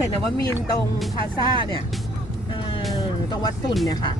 ขตนวมินทร์ตรงพลาซ่าเนี่ยเออตรงวัดตุ่นเนี่ยค่ะ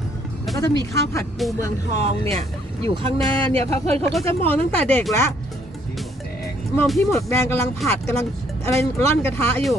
แล้วก็จะมีข้าวผัดปูเมืองทองเนี่ย อยู่ข้างหน้าเนี่ยพระเพลินเขาก็จะมองตั้งแต่เด็กแล้วที่หมวกแดงมองพี่หมวกแดงกำลังผัดกำลังอะไรร่อนกระทะอยู่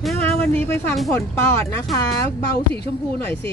ใช่ไหมวันนี้ไปฟังผลปอดนะคะ เบาสีชมพูหน่อยสิ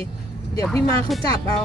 เดี๋ยวพี่มาเขาจับเอา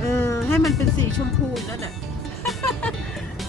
เออให้มันเป็นสีชมพูนั่นน่ะ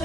เอ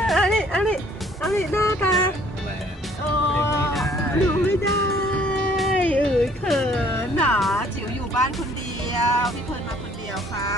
ออันนี้อันนี้อันนี้หน้าตาอะไรอะโอ้ดูไม่ได้านคนเดียว พี่เพลินมาคนเดียวค่ะ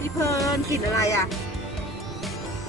พี่เพลินกลิ่นอะไรอะ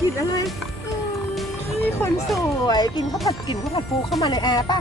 กลิ่นอะไรเอ้ยคนสวยกินข้าวผัดกลิ่นข้าวผัดปูเข้ามาในแอร์ป่ะ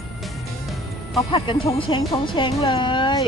เขาผัดกันชงเชงชงเชงเลย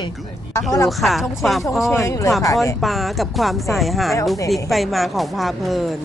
เขากำลังผัดชงเชควางมชงอ้เชอนงอยู่คเลยวามค่ะอ้อนเนี่ยปลากับความใส่หาแม่รเอาลูกดิกเน่ไปมาของพาเพลิน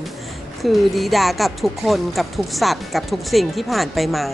คือดีดากับทุกคนกับทุกสัตว์ กับทุกสิ่งที่ผ่านไปมา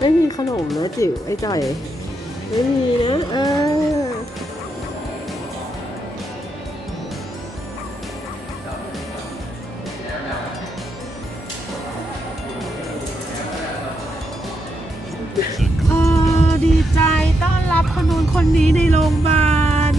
ไม่มีขนมนะจิ๋วไอ้จ่อย ไม่มีนะเออเออดีใจต้อนรับคนนู้นคนนี้ในโรงพยาบาล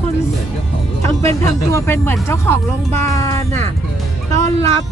คนเหมือนเจ้าของโลกทำเป็นทำตัวเป็นเหมือนเจ้าของโรงพยาบาลอะ ต้อนรับ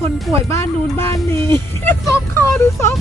คนป่วยบ้านนู้นบ้านนี้ซบคอดูซบ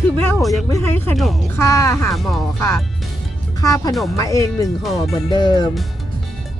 คือแม่โหยังไม่ให้ขนมค่าหาหมอค่ะ ค่าขนมมาเองหนึ่งห่อเหมือนเดิม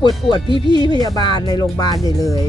ปวดปวดๆพี่ๆพยาบาลในโรงพยาบาลใหญ่เลย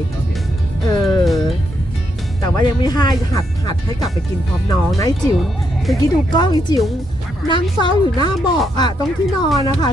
เออ แต่ว่ายังไม่ให้หัดหัดให้กลับไปกินพร้อมน้องนะไอ้จิ๋วเมื่อกี้ดูกล้องไอ้จิ๋วนั่งเฝ้าอยู่หน้าเบาะอะตรงที่นอนนะคะ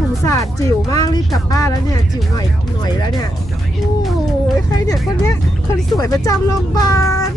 สงสารจิ๋วมากรีบกลับบ้านแล้วเนี่ย จิ๋วหน่อยหน่อยแล้วเนี่ยโอ้ย ใครเนี่ยคนเนี้ยคนสวยประจำโรงพยาบาล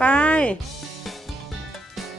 ไป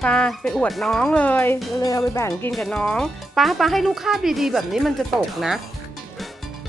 ไปไปอวดน้องเลยเร็วไปแบ่งกินกับน้องป้าป้าให้ลูกคาบดีๆ แบบนี้มันจะตกนะ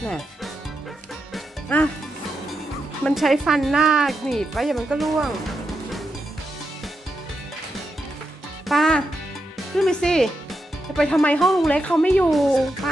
เนี่ยอะมันใช้ฟันหน้าหนีบไว้อย่ามันก็ร่วงป้าขึ้นไปสิ จะไปทำไมห้องลุงเล็กเขาไม่อยู่ ไป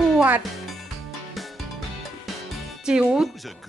อวด จิ๋ว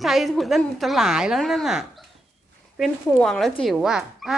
ใจนั่นจะหลายแล้วนั่นน่ะ เป็นห่วงแล้วจิ๋วอะไอ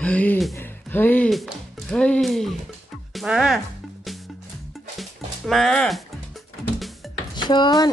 เฮ้ย เฮ้ย เฮ้ย มา มา เชิญ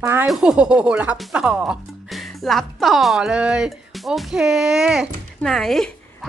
ไปโอ้โหรับต่อ รับต่อเลย โอเค ไหน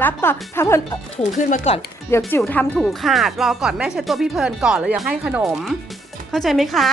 รับต่อถ้าเพลินถุงขึ้นมาก่อน เดี๋ยวจิ๋วทำถุงขาด รอก่อนแม่เช็ดตัวพี่เพลินก่อนแล้วเดี๋ยวให้ขนม เข้าใจไหมคะ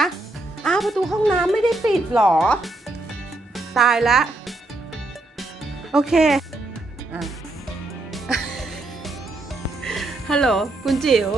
อ้าวประตูห้องน้ำไม่ได้ปิดหรอ ตายละ โอเคฮัลโหลคุณจิ๋ว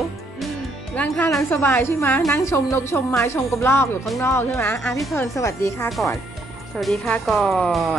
นั่งท่านั่งสบายใช่ไหมนั่งชมนกชมไม้ชมกระรอกอยู่ข้างนอกใช่ไหมอะพี่เพลินสวัสดีค่ะก่อน สวัสดีค่ะก่อ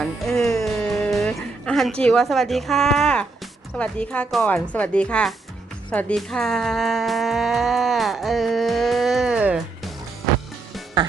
น เอออาหารจิ๋วสวัสดีค่ะ สวัสดีค่ะก่อน สวัสดีค่ะ สวัสดีค่ะ เอออะ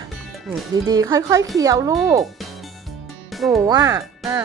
นี่ดีๆ ค่อยๆเคี้ยวลูก หนูอะอะ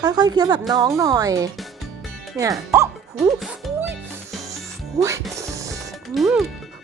ค่อยๆเคี้ยวแบบน้องหน่อย เนี่ยโอ้โหอุ้ยอืม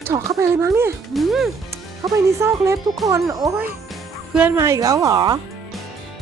เจาะเข้าไปเลยมั้งเนี่ยอืมเข้าไปในซอกเล็บทุกคน โอ้ย เพื่อนมาอีกแล้วเหรอ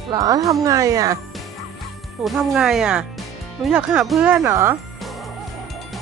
เหรอทำไงอะ หนูทำไงอะ หนูอยากหาเพื่อนเหรอ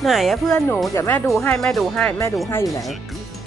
ไหนอะเพื่อนหนู เดี๋ยวแม่ดูให้แม่ดูให้แม่ดูให้อยู่ไหน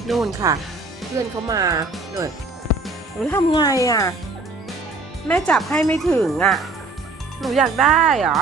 นู่นค่ะ เพื่อนเขามาเนิดหนูทำไงอะแม่จับให้ไม่ถึงอะหนูอยากได้เหรอ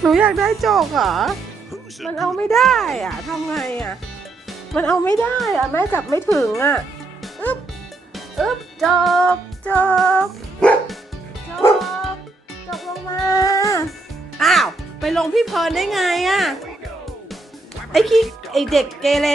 หนูอยากได้โจกเหรอ มันเอาไม่ได้อะทำไงอะมันเอาไม่ได้อะแม่จับไม่ถึงอะอึ๊บอึ๊บจกจกจกจก มา อ้าว ไปลงพี่เพลินได้ไงอะไอ้ขี้ไอ้เด็กเกเร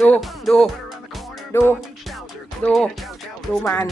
ดู ดู ดู ดู ดูมัน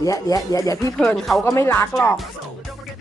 เดี๋ยวเดี๋ยวเดี๋ยวเดี๋ยวพี่เพลินเขาก็ไม่รักหรอก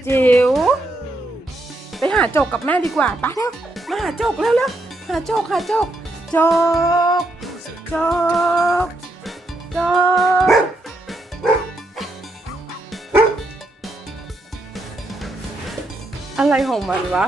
จิ๋ว ไปหาจกกับแม่ดีกว่าไปเร็วมาหาจกเร็วเร็วหาจกหาจกจกจกจก อะไรของมันวะ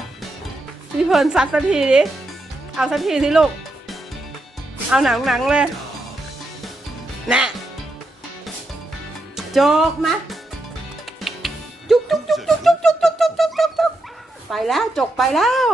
พี่เพลินซัดสักทีดิ เอาสักทีสิลูก เอาหนังหนังๆเลยน่ะโจกมาจุกจุกจุกจุกจุกจุกจุกจุกจุกจุกจุกไปแล้วจกไปแล้ว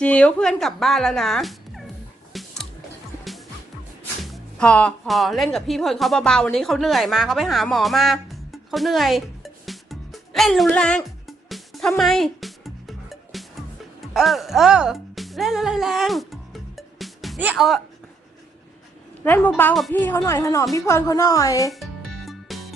จิ๋วเพื่อนกลับบ้านแล้วนะ พอพอเล่นกับพี่เพลินเขาเบาๆวันนี้เขาเหนื่อยมาเขาไปหาหมอมาเขาเหนื่อย เล่นรุนแรง ทำไม เออเออเล่นอะไรแรงเนี่ยเออเล่นเบาๆกับพี่เขาหน่อยถนอมพี่เพลินเขาหน่อย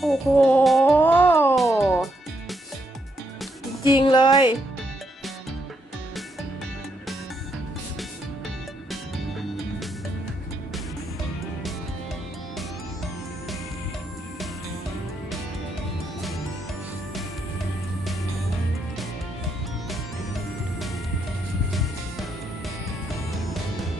โอ้โห จริงๆเลย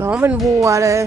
น้องเป็นวัวเลย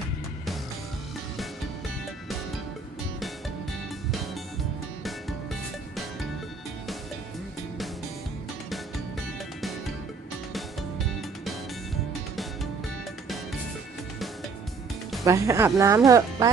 ไปอาบน้ำเถอะ ไป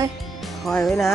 คอยไว้นะ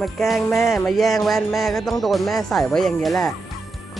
มาแกล้งแม่ มาแย่งแว่นแม่ก็ต้องโดนแม่ใส่ไว้อย่างเงี้ยแหละ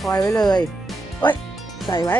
คอยไว้เลย เอ้ย ใส่ไว้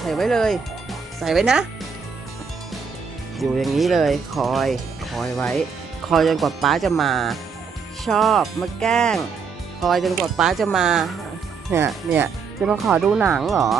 ใส่ไว้เลย ใส่ไว้นะ อยู่อย่างนี้เลยคอยคอยไว้ คอยจนกว่าป้าจะมา ชอบมาแกล้ง คอยจนกว่าป้าจะมาเนี่ยเนี่ยจะมาขอดูหนังเหรอ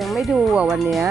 ยังไม่ดูอะวันเนี้ย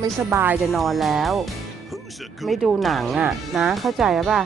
ไม่สบายจะนอนแล้ว ไม่ดูหนังอะ นะเข้าใจป่ะ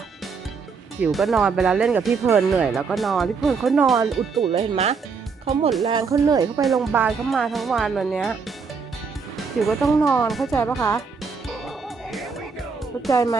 จิ๋วก็นอนไปแล้วเล่นกับพี่เพลินเหนื่อยแล้วก็นอนพี่เพลินเขานอนอุดตุเลยเห็นไหมเขาหมดแรงเขาเหนื่อยเขาไปโรงพยาบาลเขามาทั้งวันวันเนี้ยจิ๋วก็ต้องนอนเข้าใจปะคะ เข้าใจไหม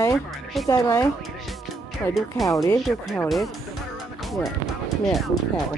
เข้าใจไหมไหนดูแขวดิดูแขวดิเนี่ยเนี่ยดูแขว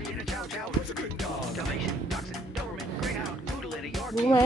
รู้ไหม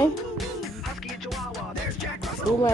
รู้ไหม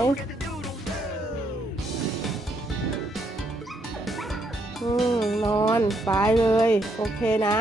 อืมนอน ไปเลย โอเคนะ